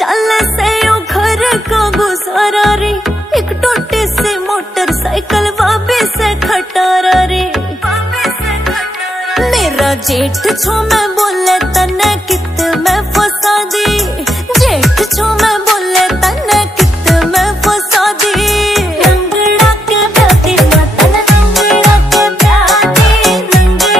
चल से यो घर को गुसारा रे। एक टोटे से मोटरसाइकिल बाबे से खटारा रे। मेरा जेठ छो मैं बोले तने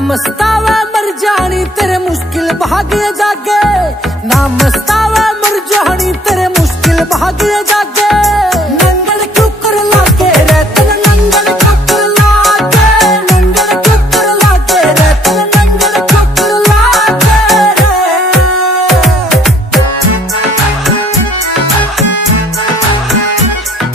मस्तावा मर जानी तेरे मुश्किल भाग्य जागे। ना मस्तावा मर जानी तेरे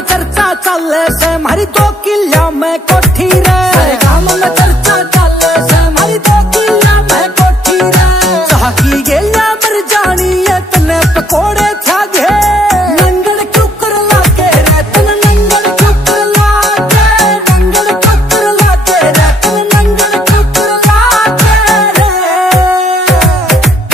में चर्चा चल से हमारी दो किला में कोठी रे सारे में चर्चा चल से हमारी दो किला में कोठी रे चाह की गेलिया मर जानी है तने पकोड़े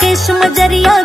किस्म ज़रिया